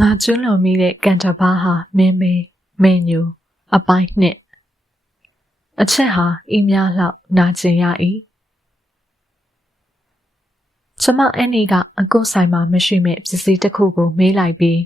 ငါကျွလွန်မိတဲ့ကန်တဘာဟာမင်းမေမင်းညူအပိုင်းနှစ်အချက်ဟာဤများလောက်နာကျင်ရ၏ကျမအဲ့ဒီကအကုတ်ဆိုင်မှာမရှိမဲ့ပစ္စည်းတစ်ခုကိုမေးလိုက်ပြီး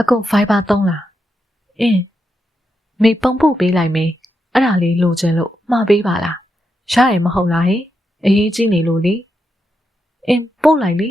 အကုတ် fiber သုံးလားအင်းမေပုံဖို့ပေးလိုက်မေးအဲ့ဒါလေးလိုချင်လို့မှာပေးပါလားရရမဟုတ်လားဟင်အရေးကြီးနေလို့လေအင်းပို့လိုက်လေ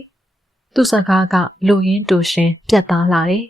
သူ့စကားကလူရင်းတူရှင်ပြတ်သားလာတယ်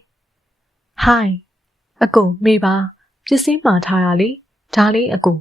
။ဟိုင်းအကူမေပါပစ္စည်းမှာထားရလေဒါလေးအကူ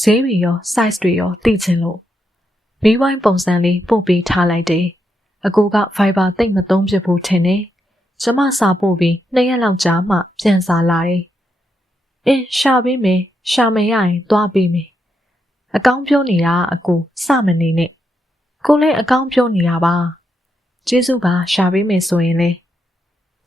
ဈေးတွေရော size တွေရောသိချင်လို့မီးဝိုင်းပုံစံလေးပို့ပေးထားလိုက်တယ်။အကူက fiber တိတ်မသုံးဖြစ်ဘူးထင်တယ်။ကျမစာပို့ပြီးနှစ်ရက်လောက်ကြာမှပြန်စာလာတယ်။အင်းရှာပေးမယ်ရှာမရရင်သွားပေးမယ်။အကောင်းပြောနေတာအကူစမနေနဲ့ကိုလည်းအကောင်းပြောနေတာပါ။ ကျေးဇူးပါရှာပေးမယ်ဆိုရင်လေ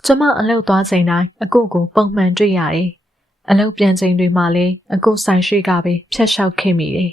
ကျမအလုပ်သွားချိန်တိုင်းအကိုကိုပုံမှန်တွေ့ရတယ်အလုပ်ပြန်ချိန်တွေမှာလည်းအကိုဆိုင်ရှိကပဲဖြတ်လျှောက်ခဲ့မိတယ်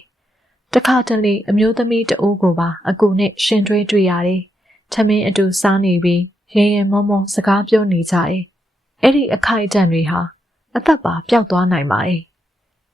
တခါတလေအမျိုးသမီးတအိုးကိုပါအကိုနဲ့ရှင်တွဲတွေ့ရတယ်ထမင်းအတူစားနေပြီးရဲရဲမောမောစကားပြောနေကြတယ်အဲ့ဒီအခိုက်အတန့်တွေဟာအသက်ပါပျောက်သွားနိုင်ပါတယ်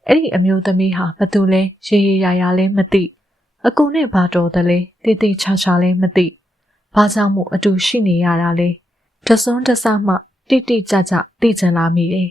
အဲ့ဒီအမျိုးသမီးဟာဘသူလဲရေရေရာရာလဲမသိအကူနဲ့ဘာတော်တယ်လဲတိတိချာချာလဲမသိ ဘာကြောင့်မို့အတူရှိနေရတာလဲတစွန်းတစမှတိတိကျကျသိချင်လာမိတယ်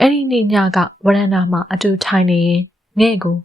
အဲ့ဒီနေ့ညကဝရန္တာမှာအတူထိုင်နေရင်ငဲ့ကို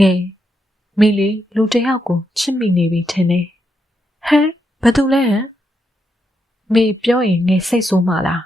ငဲ့မိလီလူတယောက်ကိုချစ်မိနေပြီထင်တယ်ဟမ်ဘာတူလဲဟမ်မေပြောရင်ငဲ့စိတ်ဆိုးမှလား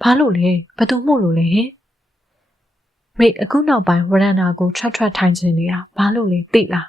ဘာလို့လဲဘာတူမှုလို့လဲဟင်မေအခုနောက်ပိုင်းဝရန္တာကိုထွက်ထွက်ထိုင်ချင်နေတာဘာလို့လဲသိလား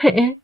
ဟဲ့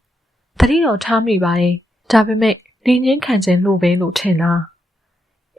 တတိတော်ထားမိပါတယ်ဒါပေမဲ့နေငင်းခံခြင်းလို့ပဲလို့ထင်လား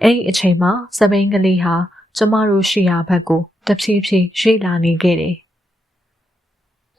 အဲ့ဒီအချိန်မှာစပိန်ကလေးဟာကျမတို့ရှိရာဘက်ကိုတဖြည်းဖြည်းရိတ်လာနေခဲ့တယ်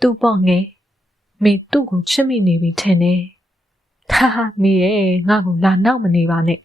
သူ့ပေါ့ငယ်မေသူ့ကိုချစ်မိနေပြီထင်တယ်ဟာဟာမေရဲ့ငါ့ကိုလာနောက်မနေပါနဲ့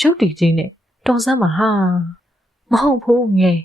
ရုပ်တည်ကြီးနဲ့တော်စမ်းပါဟာမဟုတ်ဘူးငယ်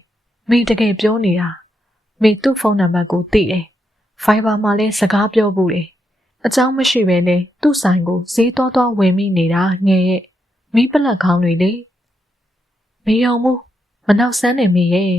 မေတကယ်ပြောနေတာမေသူ့ဖုန်းနံပါတ်ကိုသိတယ်ဖိုင်ဘာမှာလဲစကားပြောဘူးလေ အကြောင်းမရှိပဲလေသူ့ဆိုင်ကိုဈေးတော်တော်ဝင်မိနေတာငယ်ရဲ့မိပလက်ခေါင်းတွေလေမေယုံမှုမနောက်ဆန်းနေမိရဲ့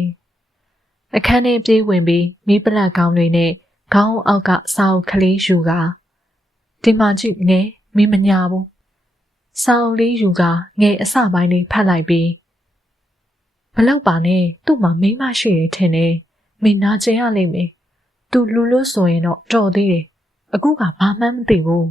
အခန်းထဲပြေးဝင်ပြီးမိပလက်ခေါင်းတွေနဲ့ခေါင်းအောက်ကစာအုပ်ကလေးယူကဒီမှာကြည့်ငယ်မိမညာဘူးစာအုပ်လေးယူကငယ်အစပိုင်းလေးဖတ်လိုက်ပြီးမလောက်ပါနဲ့သူ့မှာမိမရှိရထင်တယ်မိနာကျင်ရလိမ့်မယ်သူလူလို့ဆိုရင်တော့တော်သေးတယ် အခုကဘာမှမသိဘူး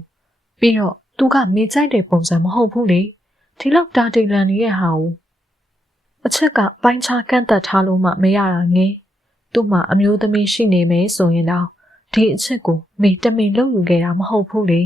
ပြီးတော့သူကမေကြိုက်တဲ့ပုံစံမဟုတ်ဘူးလေဒီလောက်တာတိလန်နေတဲ့ဟာကိုအချက်ကပိုင်းခြားကန့်သက်ထားလို့မှမရတာငင်းသူ့မှာအမျိုးသမီးရှိနေမယ်ဆိုရင်တော့ဒီအချက်ကိုမေတမင်လုပ်ယူခဲ့တာမဟုတ်ဘူးလေ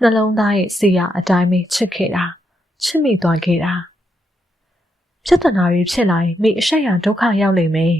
နှလုံးသားရဲ့စီရအတိုင်းပဲချစ်ခဲ့တာချစ်မိသွားခဲ့တာဖြစ်တနာတွေဖြစ်လာရင်မိအဆက်ရဒုက္ခရောက်လိမ့်မယ်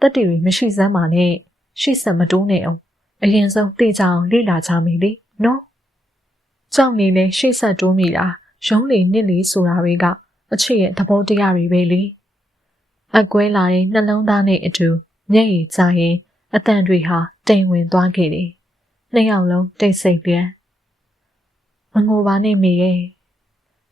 တက်တီတွေမရှိစမ်းပါနဲ့ရှိစက်မတိုးနဲ့အောင် အရင်ဆုံးသိကြအောင်လေ့လာကြမယ်လေနော်ကြောက်နေလဲရှေ့ဆက်တိုးမိတာရုံးလေနစ်လေဆိုတာတွေကအချစ်ရဲ့သဘောတရားတွေပဲလေအကွဲလာတဲ့နှလုံးသားနဲ့အတူမျက်ရည်ကျရင်အတန်တွေဟာတိမ်ဝင်သွားခဲ့တယ်နှစ်ယောက်လုံးတိတ်ဆိတ်ပြန်မငိုပါနဲ့မိရဲ့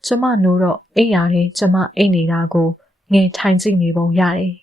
ကျမနိုးတော့အိပ်ရတယ်ကျမအိပ်နေတာကိုငယ်ထိုင်ကြည့်နေပုံရတယ်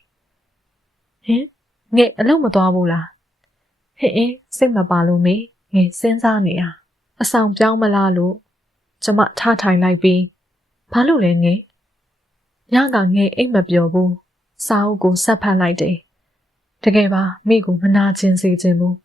ဟင်ငယ်အလုံးမသွားဘူးလား ဟင်းအင်းစိတ်မပါလို့မေငယ်စဉ်းစားနေတာအဆောင်ပြောင်းမလားလို့ကျမထထိုင်လိုက်ပြီးဘာလို့လဲငယ်ညကငယ်အိတ်မပျော်ဘူးစာအုပ်ကိုဆက်ဖတ်လိုက်တယ်တကယ်ပါမိကိုမနာကျင်စေခြင်းဘူး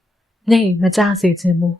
မျက်ရည်မကျစေခြင်းဘူး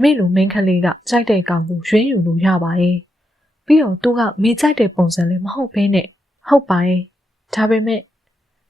မိလိုမင်းကလေးကကြိုက်တဲ့ကောင်ကိုရွေးယူလို့ရပါတယ်ပြီးတော့သူကမိကြိုက်တဲ့ပုံစံလည်းမဟုတ်ဘဲနဲ့ဟုတ်ပါရဲ့ဒါပေမဲ့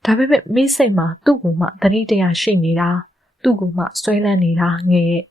ဒါပေမဲ့မိစိတ်မှာသူ့ကိုမှတတိတရားရှိနေတာ သူ့ကိုမှဆွဲလန်းနေတာငယ်ရဲ့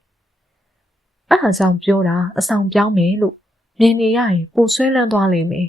အဲ့ဒါကြောင့်ပြောတာအဆောင်ပြောင်းမယ်လို့မြင်နေရရင်ပူဆွဲလန်းသွားလိမ့်မယ်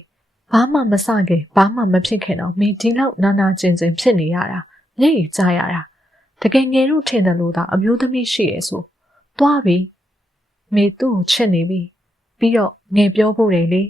ဘာမှမစခင်ဘာမှမဖြစ်ခင်တော့မင်းဒီလောက်နာနာကျင်ကျင်ဖြစ်နေရတာမျက်ရည်ကျရတာတကယ်ငယ်လို့ထင်တယ်လို့သာအမျိုးသမီးရှိရဲ့ဆိုသွားပြီမေသူ့ကိုချစ်နေပြီပြီးတော့ငယ်ပြောဖို့တယ်လေ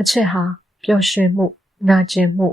အချစ်ဟာပျော်ရွှင်မှုနာကျင်မှု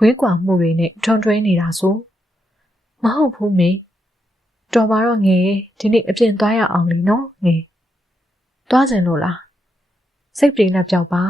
ဝေးကွာမှုတွေနဲ့ထွန်ထွဲနေတာဆိုမဟုတ်ဘူးမေ တော်ပါတော့ငယ်ဒီနေ့အပြင်သွားရအောင်လीနော်ငယ်သွားကြလို့လားစိတ်ပြေလက်ပြောက်ပါ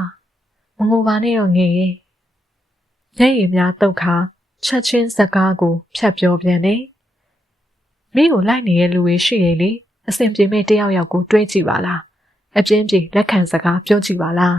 မငိုပါနဲ့တော့ငယ်ရဲ့မျက်ရည်များတုတ်ခါချက်ချင်းစကားကိုဖြတ်ပြောပြန်တယ်မင်းကိုလိုက်နေတဲ့လူတွေရှိတယ်လေအစဉ်ပြေမဲ့တယောက်ယောက်ကိုတွေးကြည့်ပါလားအပြင်းပြေလက်ခံစကားပြောကြည့်ပါလား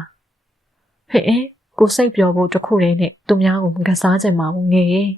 ဟဲ့ကိုစိတ်ပြောဖို့တခုတည်းနဲ့သူများကိုမကစားချင်ပါဘူးငယ်ရဲ့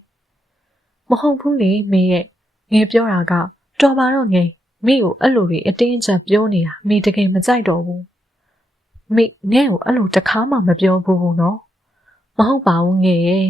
မဟုတ်ဘူးလေမင်းရဲ့ ငယ်ပြောတာကတော်ပါတော့ငယ်မိကိုအဲ့လိုတွေအတင်းအကျပ်ပြောနေတာမိတကယ်မကြိုက်တော့ဘူးမိငဲ့ကိုအဲ့လိုတခါမှမပြောဘူးဘူးနော်မဟုတ်ပါဘူးငယ်ရဲ့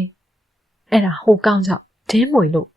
အဲ့ဒါဟိုကောင်းကြောင့်ဒင်းမွေလို့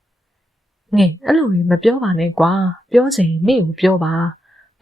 ငယ်အဲ့လိုတွေမပြောပါနဲ့ကွာပြောချင်မိကိုပြောပါ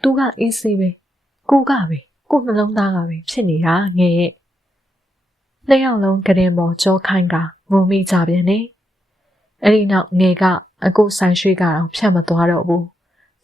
သူကအေးဆေးပဲကိုကပဲကိုနှလုံးသားကပဲဖြစ်နေတာငယ်ရဲ့နှစ်ယောက်လုံးကရင်ပေါ်ကြောခိုင်းကငုံမိကြပြန်နေ အဲ့ဒီနောက်ငယ်ကအကုဆိုင်ရွှေကတော့ဖြတ်မသွားတော့ဘူး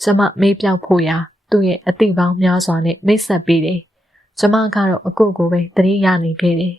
ကျမမေးပြောက်ဖို့ရာသူ့ရဲ့အသိပေါင်းများစွာနဲ့မိတ်ဆက်ပေးတယ်ကျမကတော့အကုကိုပဲတတိရနေခဲ့တယ်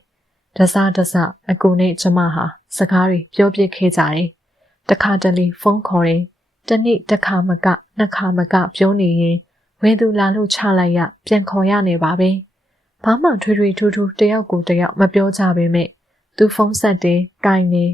တစားတစအကူနဲ့ကျမဟာစကားတွေပြောပြခဲ့ကြတယ်။တခါတလေဖုန်းခေါ်တယ်။တနေ့တစ်ခါမကနှစ်ခါမကပြောနေရင်ဝဲသူလာလို့ချလိုက်ရပြန်ခေါ်ရနေပါပဲ။ဘာမှထွေထွေထူးထူးတယောက်ကိုတယောက်မပြောကြပေမဲ့သူဖုန်းဆက်တယ်၊ကင်နေ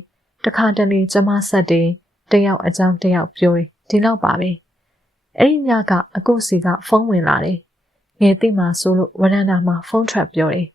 တခါတလေကျမဆက်တယ်တယောက်အကြောင်းတယောက်ပြောတယ်ဒီလောက်ပါပဲ။အဲ့ဒီညကအကုစီကဖုန်းဝင်လာတယ်။ငယ်သိမှဆိုလို့ဝရန်တာမှာဖုန်းထရက်ပြောတယ်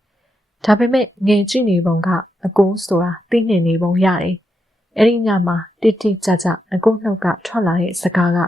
ဒါပေမဲ့ငယ်ကြည့်နေပုံကအကိုဆိုတာသိနေနေပုံရတယ်။အဲ့ဒီညမှာတိတိကျကျအကိုနှုတ်ကထွက်လာတဲ့စကားက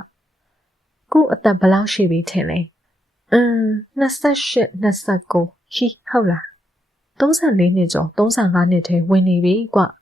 ကို့အသက်ဘယ်လောက်ရှိပြီထင်လဲ။အင်း28 29ဟီဟုတ်လား။34နှစ်ကျော်35နှစ်ထဲဝင်နေပြီကွ။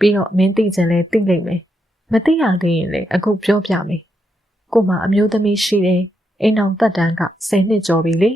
ပြီးတော့မင်းသိချင်လဲသိလိမ့်မယ်။မသိရသေးရင်လည်းအခုပြောပြမယ်။ကို့မှာအမျိုးသမီးရှိတယ်။အိမ်အောင်သက်တမ်းက10နှစ်ကျော်ပြီလေ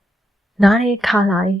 ။နားရဲခါလိုက်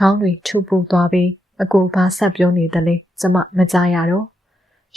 ခေါင်းတွေထူပူသွားပြီးအကိုဘာဆက်ပြောနေသလဲကျမမကြားရတော့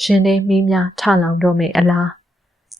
ရှင်နေမီးများထလောင်တော့မယ်အလား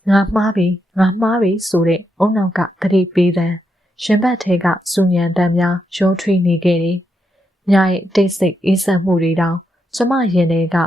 ငါမှားပြီငါမှားပြီဆိုတဲ့အုံနောက်ကတတိပေးတဲ့ရှင်ဘတ်ထဲကစူညံတမ်းများရောထွေးနေခဲ့တယ်။ညရဲ့တိတ်ဆိတ်အေးဆက်မှုတွေတောင်ကျမရင်ထဲက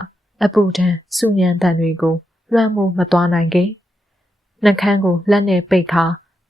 အပူဒဏ်စူညံတမ်းတွေကိုလွှမ်းမိုးမသွားနိုင်ခဲ့။နှကန်းကိုလက်နဲ့ပိတ်ခါ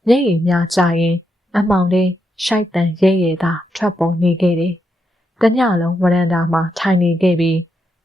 မျက်ရည်များကျရင်အမောင်လေးရှိုက်တန်ရဲရဲသာထွက်ပေါ်နေခဲ့တယ်။တညလုံးဝရန်တာမှာထိုင်နေခဲ့ပြီး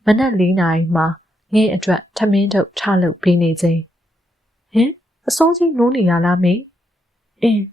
မနက်၄နာရီမှာငင်းအတွက်ထမင်းထုတ်ထလုပ်ပေးနေခြင်း။ဟင်အစိုးကြီးနိုးနေရလားမေ။အင်း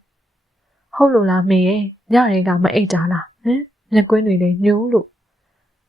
ဟုတ်လို့လားမေရဲ့ညရဲကမအိတ်တာလားဟင်မျက်ကွင်းတွေလည်းညိုးလို့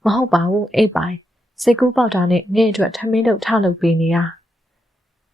မဟုတ်ပါဘူးအိတ်ပိုင် စိတ်ကူးပေါက်တာနဲ့ငဲ့အတွက်ထမင်းထုတ်ထလုပ်ပေးနေရ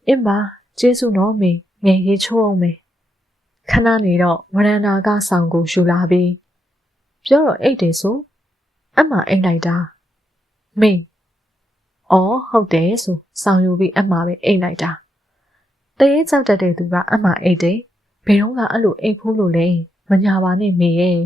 အင်းပါကျေးဇူးနော်မေငယ်ရေးချိုးအောင်မေခဏနေတော့ဝရန်နာကဆောင်ကိုယူလာပြီးပြောတော့အိတ်တယ်ဆိုအမအိတ်လိုက်တာမေအော်ဟုတ်တယ်ဆိုဆောင်ယူပြီးအမပဲအိတ်လိုက်တာတရေကြောက်တတ်တဲ့သူကအမအိတ်တယ်ဘယ်တော့ကအဲ့လိုအိတ်ဖိုးလို့လဲမညာပါနဲ့မေရဲ့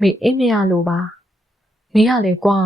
မေအိတ်မရလို့ပါမေရလေကွာ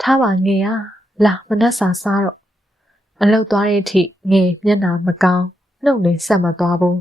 ထားပါငယ်ရလာမနှက်စာစားတော့အလောက်သွားတဲ့အထိငယ်မျက်နာမကောင်းနှုတ်လည်းဆက်မသွားဘူး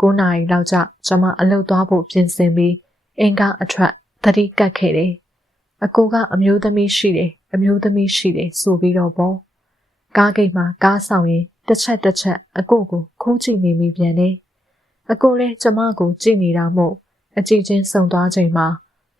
9နာရီလောက်ကျကျွန်မအလုပ်သွားဖို့ပြင်ဆင်ပြီးအင်ကအထွက်သတိကတ်ခဲ့တယ်။အကိုကအမျိုးသမီးရှိတယ်အမျိုးသမီးရှိတယ်ဆိုပြီးတော့ပေါ့။ကားဂိတ်မှာကားဆောင်ရင်တစ်ချက်တစ်ချက်အကိုကိုခိုးကြည့်နေမိပြန်တယ်။အကိုလည်းကျမကိုကြည့်နေတာမို့အကြည့်ချင်းဆုံသွားချိန်မှာ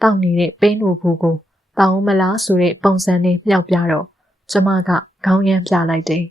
တောက်နေတဲ့ပိန်းလိုဘူးကို တောင်းမလားဆိုတဲ့ပုံစံနဲ့မြောက်ပြတော့ကျမကခေါင်းရမ်းပြလိုက်တယ်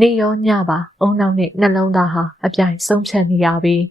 နေရောညပါအုံနောက်နဲ့နှလုံးသားဟာအပြိုင်ဆုံးဖြတ်နေရပြီး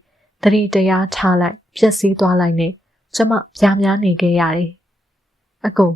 တတိတရားထားလိုက်ပြက်စီးသွားလိုက်နဲ့ကျမပြားများနေခဲ့ရတယ်။အကို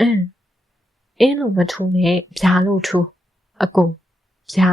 အင်းအင်းလို့မထူနဲ့ဗျာလို့ထူအကိုဗျာ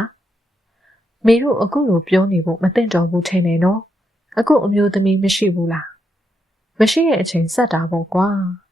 မေတို့အခုလိုပြောနေဖို့မသင့်တော်ဘူးထင်တယ်နော်။အခုအမျိုးသမီးမရှိဘူးလား။မရှိတဲ့အချိန်ဆက်တာပေါ့ကွာ။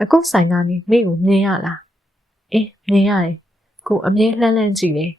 အခုဆိုင်ကနေမိကိုမြင်ရလား။အေးမြင်ရတယ်။ကိုအမြဲလှမ်းလှမ်းကြည့်တယ်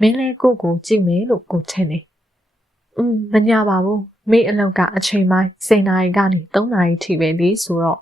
မင်းလဲကိုကိုကြည့်မယ်လို့ကိုထင်တယ်။อืมမညာပါဘူး။မိအလောက်ကအချိန်ပိုင်း10နာရီကနေ3နာရီထိပဲလေဆိုတော့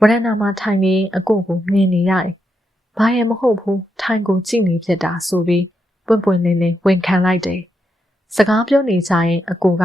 ဝရဏမှာထိုင်နေအကိုကိုမြင်နေရတယ်။ဘာရင်မဟုတ်ဘူးထိုင်ကိုကြည့်နေဖြစ်တာဆိုပြီးပွင့်ပွင့်လင်းလင်းဝန်ခံလိုက်တယ်။စကားပြောနေကြရင်အကိုက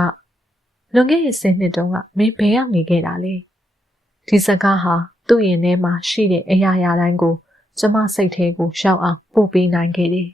လွန်ခဲ့တဲ့10နှစ်တုန်းကမင်းဘယ်ရောက်နေခဲ့တာလဲ။ဒီစကားဟာ သူ့ရင်ထဲမှာရှိတဲ့အရာရာတိုင်းကို ကျမစိတ်ထဲကိုရှောက်အောင်ပို့ပေးနိုင်ခဲ့တယ်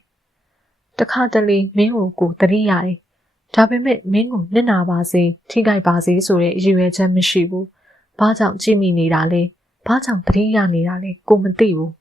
တခါတလေမင်းကိုကိုတတိရတယ်။ဒါပေမဲ့မင်းကိုနစ်နာပါစေထိခိုက်ပါစေဆိုတဲ့အရွယ်ချက်မရှိဘူး။ဘာကြောင့်ကြည့်မိနေတာလဲဘာကြောင့်သတိရနေတာလဲကိုမသိဘူး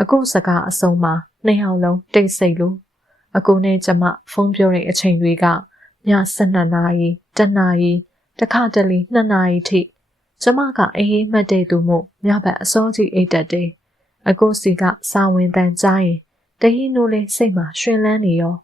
အခုစကားအဆုံးမှာနှစ်ယောက်လုံးတိတ်ဆိတ်လို့အကိုနဲ့ကျမဖုန်းပြောတဲ့အချိန်တွေကည12နာရီ1နာရီတခါတလေ2နာရီထိ ကျမကအေးအေးမှတ်တဲ့သူမို့ညဘက်အစောကြီးအိတ်တက်တယ်အကိုစီကစာဝင်တန်ကြားရင်တဟင်းနိုးလေးစိတ်မှာရှင်လန်းနေရော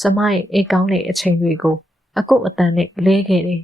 ကျမရဲ့အိတ်ကောင်းတဲ့အချိန်တွေကိုအကုတ်အတန်နဲ့လဲခဲ့တယ်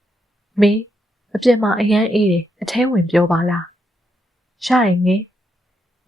။မေအပြစ်မှာအရန်အေးတယ်အထဲဝင်ပြောပါလား။ရရင်ငယ်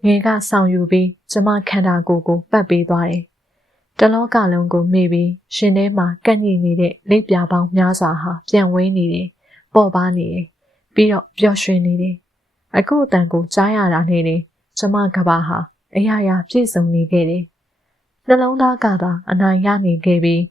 ငယ်ကဆောင်ယူပြီးကျမခန္ဓာကိုယ်ကိုပတ်ပေးသွားတယ်။တလောကလုံးကိုမေ့ပြီးရှင်ထဲမှာကန့်ညိနေတဲ့လက်ပြပေါင်းများစွာဟာပြန်ဝဲနေတယ်။ပေါ်ပါနေတယ်။ ပြီးတော့ပျော်ရွှင်နေတယ်။အခုအတန်ကိုကြားရတာနဲ့နေကျမကဘာဟာအရာရာပြည့်စုံနေခဲ့တယ်။နှလုံးသားကသာအနိုင်ရနေခဲ့ပြီး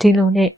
ဒီလိုနဲ့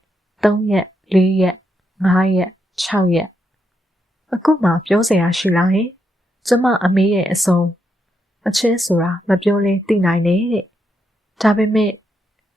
3ရက်4ရက်5ရက်6ရက်အခုမှပြောစရာရှိလားဟင်ကျမအမေရဲ့အဆုံးအချင်းဆိုတာမပြောလဲသိနိုင်တယ်တဲ့ဒါပေမဲ့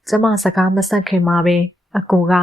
ကျမစကားမဆက်ခင်မှာပဲအကိုက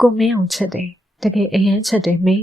ကိုမင်းအောင်ချက်တယ်တကယ်အရင်ချက်တယ်မေ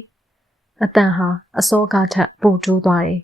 အတန်ဟာအစောကထပ်ပိုတိုးသွားတယ်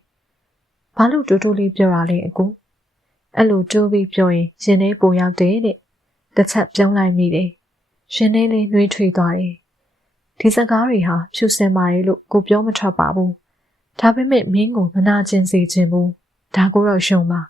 ဘာလို့တူတူလေးပြောတာလဲအကိုအဲ့လိုတိုးပြီးပြောရင်ရင်ထဲပိုရောက်တယ်တဲ့တစ်ချက်ပြုံးလိုက်မိတယ်ရင်ထဲလေးနှွေးထွေးသွားတယ်ဒီစကားတွေဟာဖြူစင်ပါတယ်လို့ကိုပြောမထွက်ပါဘူးဒါပေမဲ့မင်းကိုမနာကျင်စေခြင်းဘူးဒါကိုတော့ရှုံပါ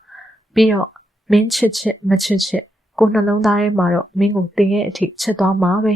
ပြီးတော့မင်းချစ်ချစ်မချစ်ချစ်ကိုနှလုံးသားထဲမှာတော့မင်းကိုတင်ရဲ့အထိချစ်သွားမှာပဲ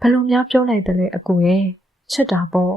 ဘယ်လိုများပြောလိုက်တယ်လဲအကူရဲ့ ချစ်တာပေါ့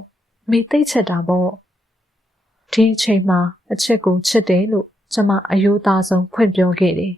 မိသိချစ်တာပေါ့ဒီအချိန်မှာအချစ်ကိုချစ်တယ်လို့ကျမအယိုးသားဆုံးဖွင့်ပြောခဲ့တယ်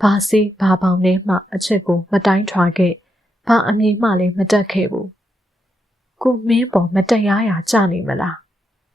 ဘာစီဘာပေါင်နဲ့မှအချစ်ကိုမတိုင်းထွာခဲ့ဘာအမည်မှလည်းမတက်ခဲ့ဘူးကိုမင်းပေါ်မတရားရာကြနေမလား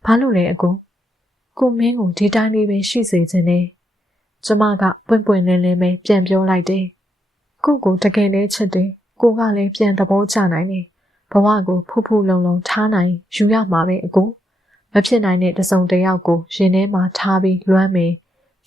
ဘာလို့လဲအကိုကိုမင်းကိုဒီတိုင်းလေးပဲရှိစေခြင်းနဲ့ကျမကပွင့်ပွင့်လင်းလင်းပဲပြန်ပြောလိုက်တယ်ကိုကိုတကယ်လေးချစ်တယ်ကိုကလည်းပြန်သဘောကျနိုင်တယ် ဘဝကိုဖူးဖူးလုံလုံထားနိုင်ယူရမှာပဲအကိုမဖြစ်နိုင်တဲ့တစုံတစ်ယောက်ကိုရင်ထဲမှာထားပြီးလွမ်းမယ်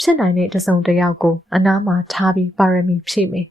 ဖြစ်နိုင်တဲ့တစုံတစ်ယောက်ကိုအနားမှာထားပြီးပါရမီဖြည့်မယ်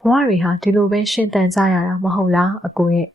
ဘဝတွေဟာဒီလိုပဲရှင်းတန်ကြရတာမဟုတ်လားအကိုရဲ့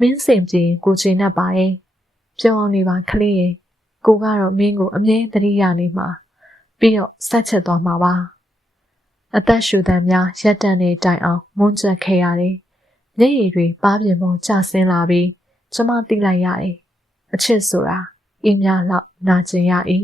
မင်းစင်ပြေကိုချင်တတ်ပါရဲ့ပြောင်းနေပါခလေးရဲ့ကိုကတော့မင်းကိုအမြဲတရိယာနေမှာပြီးတော့ဆက်ချက်သွားမှာပါအသက်ရှူတမ်းများရက်တန်နေတိုင်အောင်မွန်းကျက်ခဲ့ရတယ် မျက်ရည်တွေပါးပြင်ပေါ်ကျဆင်းလာပြီးကျမသိလိုက်ရတယ်အချစ်ဆိုတာအင်းများလောက်နာကျင်ရ၏